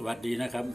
สวัสดีนะครับ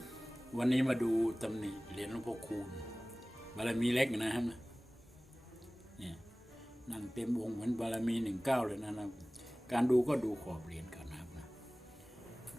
วันนี้มาดูตำหนิเหรียญหลวงพ่อคูณบารมีเล็กนะครับเนี่ยนั่งเต็มองค์เหมือนบารมีหนึ่งเก้าเลยนะครับ การดูก็ดูขอบเหรียญกันนะครับนะ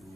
ดู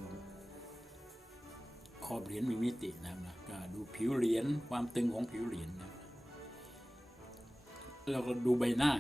ขอบเหรียญมีมิตินะครับนะก็ดูผิวเหรียญความตึงของผิวเหรียญนะครับแล้วก็ดูใบหน้า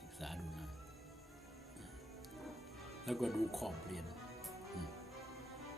ศึกษาดูนะแล้วก็ดูขอบเหรียญ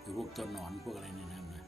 หรือพวกตัวหนอนพวกอะไรเนี่ยนะครับนะ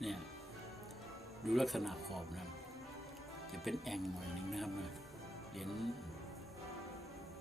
เนี่ยดูลักษณะขอบนะจะเป็นแอ่งหน่อยหนึ่งนะครับนะเหรียญ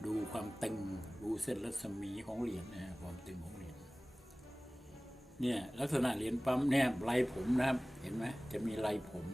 ดูความตึงดูเส้นรัศมีของเหรียญนะความตึงของเหรียญเนี่ยลักษณะเหรียญปั๊มเนี่ยลายผมนะครับ เห็นไหมจะมีลายผม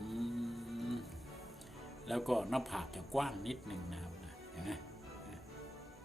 แล้วก็หน้าผากจะกว้างนิดหนึ่งนะครับนะเห็นไหม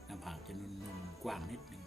หน้าผากจะนุ่นๆกว้างนิดหนึ่ง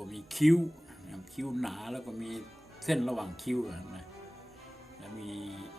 ก็มีคิ้วคิ้วหนาแล้วก็มีเส้นระหว่างคิ้วนะแล้วมี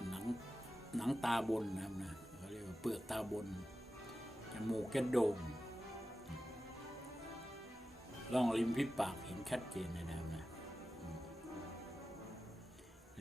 หนังหนังตาบนนะครับนะเขาเรียกว่าเปลือกตาบนจมูกแกโดงร่องริมพิปากเห็นชัดเจนเลยนะครับนะอืม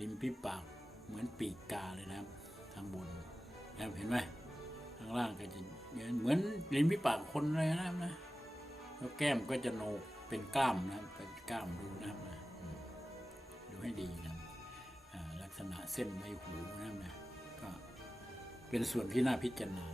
ริมพิปากเหมือนปีกกาเลยนะครับทางบนนะครับเห็นไหมข้างล่างก็จะเหมือนริมพิปากคนเลยนะครับนะแล้วแก้มก็จะโหนก เป็นกล้ามนะครับเป็นกล้ามดูนะครับดูให้ดีนะลักษณะเส้นใบหูนะครับนะก็เป็นส่วนที่น่าพิจารณา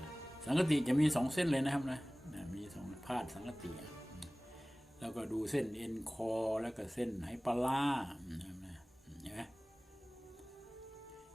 สังกติจะมีสองเส้นเลยนะครับนะมีสองพาดสังกติแล้วก็ดูเส้นเอ็นคอแล้วก็เส้นไหปลานะครับนะเห็นไหม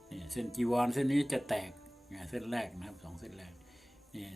เนี่ยเส้นจีวรเส้นนี้จะแตกเนี่ยเส้นแรกนะครับสองเส้นแรกเนี่ย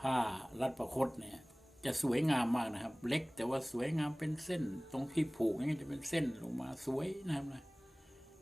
ผ้ารัดประคตเนี่ย จะสวยงามมากนะครับ เล็กแต่ว่าสวยงามเป็นเส้น ตรงที่ผูกนี่จะเป็นเส้นลงมาสวยนะครับนะ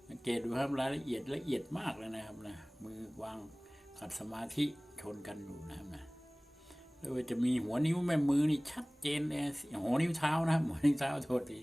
สังเกตดูครับรายละเอียดละเอียดมากเลยนะครับนะมือวางขัดสมาธิชนกันอยู่นะครับนะแล้วก็จะมีหัวนิ้วแม่มือนี่ชัดเจนเลยหัวนิ้วเท้านะครับหัวนิ้วเท้าโทษที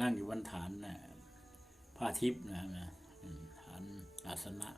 นั่งอยู่บนฐานนะผ้าทิพย์นะครับนะฐานอาสนะ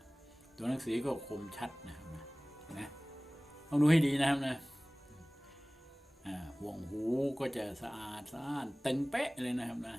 ตัวหนังสือก็คมชัดนะครับนะเห็นไหมต้องดูให้ดีนะครับนะ ห่วงหูก็จะสะอาดสะอาดเต็งเป๊ะเลยนะครับนะ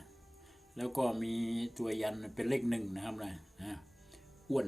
แล้วก็มีตัวยันเป็นเลขหนึ่งนะครับนะอ้วน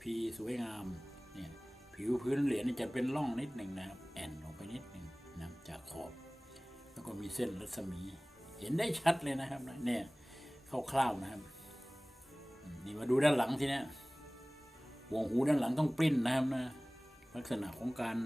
พีสวยงามเนี่ยผิวพื้นเหรียญจะเป็นร่องนิดหนึ่งนะครับ แอนลงไปนิดหนึ่งนะจากขอบ แล้วก็มีเส้นรัศมี เห็นได้ชัดเลยนะครับนะเนี่ยคร่าวๆนะครับ นี่มาดูด้านหลังทีเนี้ยห่วงหูด้านหลังต้องปริ้นนะครับนะลักษณะของการ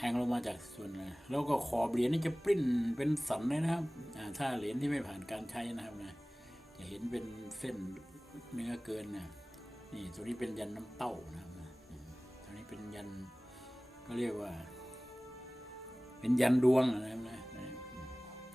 แทงลงมาจากส่วนนะแล้วก็ขอบเหรียญนี่จะปริ้นเป็นสันเลยนะครับถ้าเหรียญที่ไม่ผ่านการใช้นะครับนะจะเห็นเป็นเส้นเนื้อเกินนะนี่ตัวนี้เป็นยันน้ำเต้านะครับตัวนี้เป็นยันก็เรียกว่า เป็นยันดวงนะครับนะ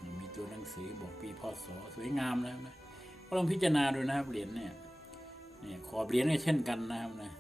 มมีตัวหนังสือบอกปีพศสวยงามนะครับนะก็ลองพิจารณาดูนะครับเหรียญเนี่ยเนี่ยขอบเหรียญเนี่ยเช่นกันนะครับนะ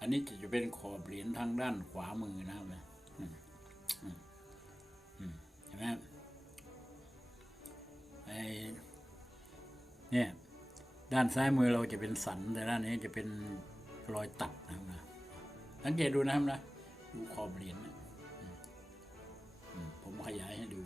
อันนี้จะเป็นขอบเหรียญทางด้านขวามือนะครับนะเห็นไหมไอเนี่ยด้านซ้ายมือเราจะเป็นสันแต่ด้านนี้จะเป็นรอยตัดนะครับนะสังเกตดูนะครับนะดูขอบเหรียญนะผมขยายให้ดู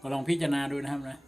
ก็ลองพิจารณาดูนะครับนะ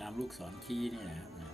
ตามลูกศรชี้นี่นะครับนะ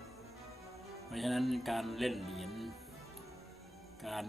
เพราะฉะนั้นการเล่นเหรียญ การ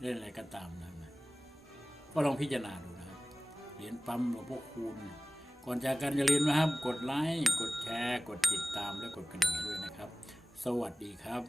เล่นอะไรก็ตามนะครับนะก็ลองพิจารณาดูนะครับเหรียญปั๊มหลวงพ่อคูณก่อนจากกันอย่าลืมนะครับ กดไลค์กดแชร์ กดติดตามและกดกระดิ่งด้วยนะครับ สวัสดีครับ